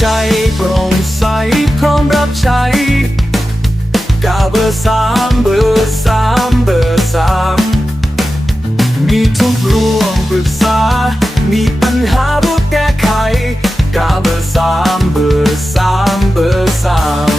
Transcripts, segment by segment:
ใจโปร่งใสพร้อมรับใช้กาเบอร์สามเบอร์สามเบอร์สามมีทุกร่วมปรึกษา มีปัญหารู้แก้ไขกาเบอร์สามเบอร์สามเบอร์สาม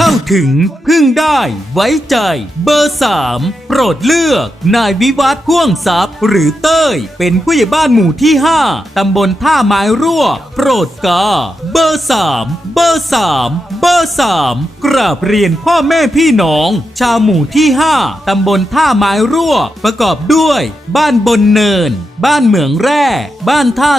เข้าถึงพึ่งได้ไว้ใจ เบอร์สามโปรดเลือก นายวิวัฒน์พ่วงทรัพย์ หรือเต้ย เป็นผู้ใหญ่บ้านหมู่ที่ 5 ตำบลท่าไม้รั่ว โปรดกาเบอร์สามเบอร์สามเบอร์สามกราบเรียนพ่อแม่พี่น้อง ชาวหมู่ที่ 5 ตำบลท่าไม้รั่ว ประกอบด้วย บ้านบนเนิน บ้านเหมืองแร่ บ้านท่า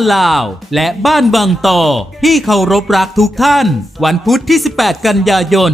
ลาว และบ้านวังต่อที่เคารพรักทุกท่าน วันพุธที่ 18 กันยายน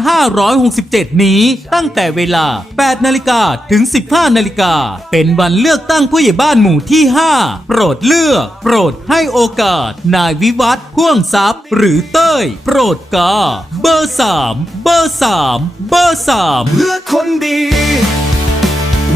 2567 นี้ ตั้งแต่เวลา 8 นาฬิกาถึง 15 นาฬิกา เป็นวันเลือกตั้งผู้ใหญ่บ้านหมู่ที่ 5 โปรดเลือก โปรดให้โอกาส นายวิวัฒน์พ่วงทรัพย์ หรือเต้ย โปรดกา เบอร์ 3 เบอร์ 3 เบอร์ 3 เลือกคนดี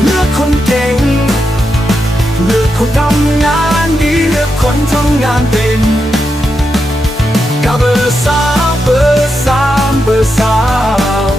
เลือกคนเก่ง เลือกคนทำงานดี เลือกคนทำงานเป็นกับเบอร์สามเบอร์สามเบอร์สาม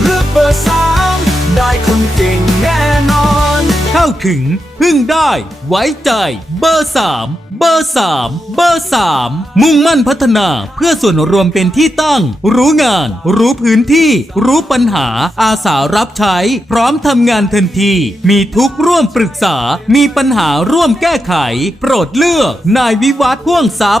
เลือกเบอร์สามได้คนเก่งแน่นอน เข้าถึง พึ่งได้ ไว้ใจ เบอร์3เบอร์ 3 เบอร์ 3 มุ่งมั่นพัฒนาเพื่อส่วนรวมเป็นที่ตั้ง รู้งาน รู้พื้นที่ รู้ปัญหา อาสารับใช้ พร้อมทำงานทันที มีทุกร่วมปรึกษา มีปัญหาร่วมแก้ไข โปรดเลือก นายวิวัฒน์พ่วงทรัพ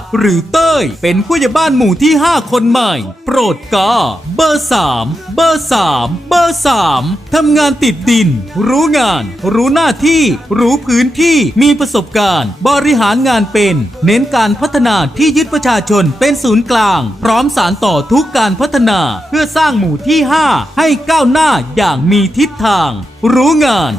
ย์ หรือเต้ย เป็นผู้ใหญ่บ้านหมู่ที่ 5 คนใหม่ โปรดกาเบอร์ 3 เบอร์ 3 เบอร์ 3 ทำงานติดดิน รู้งาน รู้หน้าที่ รู้พื้นที่ มีประสบการณ์ บริหารงานเป็นเน้นการพัฒนาที่ยึดประชาชนเป็นศูนย์กลาง พร้อมสารต่อทุกการพัฒนาเพื่อสร้างหมู่ที่ 5 ให้ก้าวหน้าอย่างมีทิศทาง รู้งาน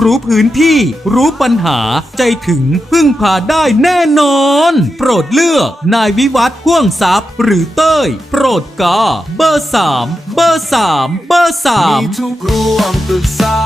รู้พื้นที่ รู้ปัญหา ใจถึงพึ่งพาได้แน่นอน โปรดเลือกนายวิวัฒน์พ่วงทรัพย์ หรือเต้ย โปรดกาเบอร์3เบอร์3เบอร์มีทุกร่วมปรึกษา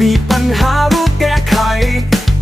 มีปัญหารู้แก้ไข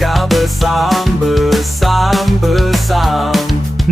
กาเบอร์สามเบอร์สามเบอร์สาม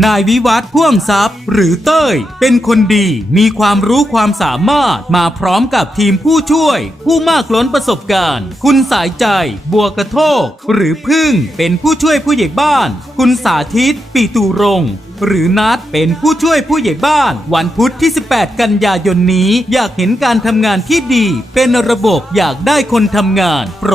นายวิวัฒน์พ่วงทรัพย์ หรือเต้ย เป็นคนดีมีความรู้ความสามารถมาพร้อมกับทีมผู้ช่วย ผู้มากล้นประสบการณ์ คุณสายใจ บัวกระโทก หรือพึ่ง เป็นผู้ช่วยผู้ใหญ่บ้าน คุณสาธิต ปีตูรง หรือนัดเป็นผู้ช่วยผู้ใหญ่บ้าน วันพุธที่ 18 กันยายนนี้ อยากเห็นการทำงานที่ดี เป็นระบบอยากได้คนทำงาน โปร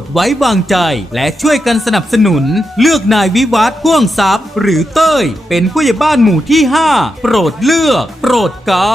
ดไว้วางใจ และช่วยกันสนับสนุน เลือกนายวิวัฒน์พ่วงทรัพย์ หรือเต้ย เป็นผู้ใหญ่บ้านหมู่ที่ 5 โปรดเลือก โปรดกา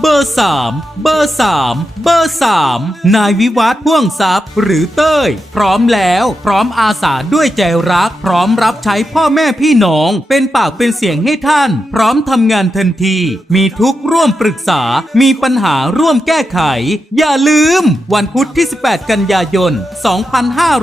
เบอร์ 3 เบอร์ 3 เบอร์ 3 นายวิวัฒน์พ่วงทรัพย์ หรือเต้ย พร้อมแล้วพร้อมอาสาด้วยใจรัก พร้อมรับใช้พ่อแม่พี่น้อง เป็นปากเป็นเสียงให้ท่านพร้อมทำงานทันที มีทุกร่วมปรึกษา มีปัญหาร่วมแก้ไข อย่าลืม วันพุธที่ 18 กันยายน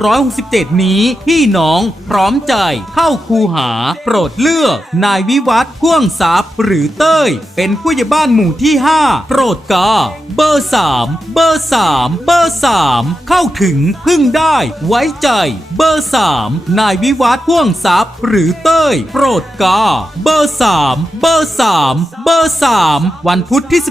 2567 นี้ พี่น้องพร้อมใจเข้าคูหา โปรดเลือก นายวิวัฒน์พ่วงทรัพย์หรือเต้ย เป็นผู้ใหญ่บ้านหมู่ที่ 5 โปรดกาเบอร์ 3 เบอร์ 3 เบอร์ 3 เข้าถึงพึ่งได้ ไว้ใจ เบอร์ 3 นายวิวัฒน์พ่วงทรัพย์หรือเต้ย โปรดกาเบอร์ 3เบอร์ 3 เบอร์ 3 วันพุธที่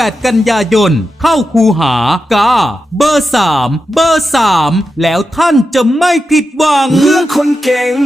18 กันยายน เข้าคูหากา เบอร์ 3 เบอร์ 3 แล้วท่านจะไม่ผิดหวัง เลือกคนเก่ง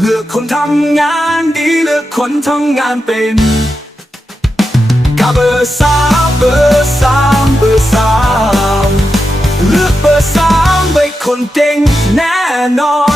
เลือกคนทำงานดีเลือกคนทำงานเป็นกาเบอร์สามเบอร์สามเบอร์สามเลือกเบอร์สามไว้คนเก่งแน่นอน